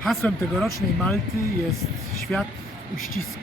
Hasłem tegorocznej Malty jest świat uścisku.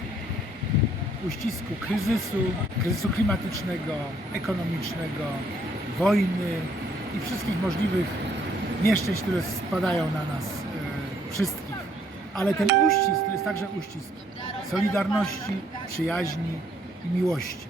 Uścisku kryzysu, kryzysu klimatycznego, ekonomicznego, wojny i wszystkich możliwych nieszczęść, które spadają na nas e, wszystkich. Ale ten uścisk to jest także uścisk solidarności, przyjaźni i miłości.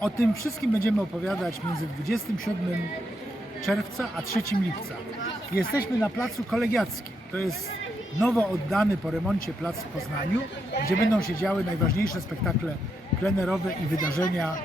O tym wszystkim będziemy opowiadać między 27 czerwca a 3 lipca. Jesteśmy na placu kolegiackim. To jest nowo oddany po remoncie plac w Poznaniu, gdzie będą się działy najważniejsze spektakle plenerowe i wydarzenia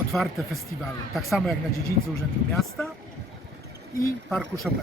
otwarte festiwalu. Tak samo jak na dziedzińcu Urzędu Miasta i Parku Chopina.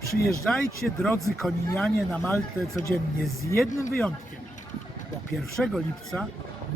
Przyjeżdżajcie, drodzy koninianie, na Maltę codziennie z jednym wyjątkiem, bo 1 lipca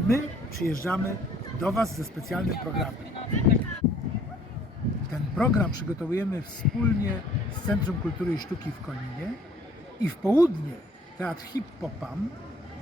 my przyjeżdżamy do Was ze specjalnym programem. Ten program przygotowujemy wspólnie z Centrum Kultury i Sztuki w Koninie i w południe Teatr Hippopam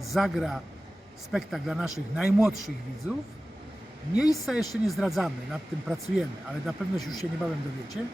zagra spektakl dla naszych najmłodszych widzów. Miejsca jeszcze nie zdradzamy, nad tym pracujemy, ale na pewno już się niebawem dowiecie.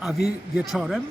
A wie, wieczorem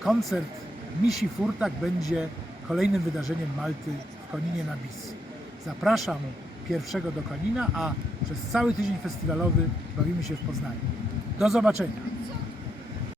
koncert Misi Furtak będzie kolejnym wydarzeniem Malty w Koninie na Bis. Zapraszam pierwszego do Konina, a przez cały tydzień festiwalowy bawimy się w Poznaniu. Do zobaczenia!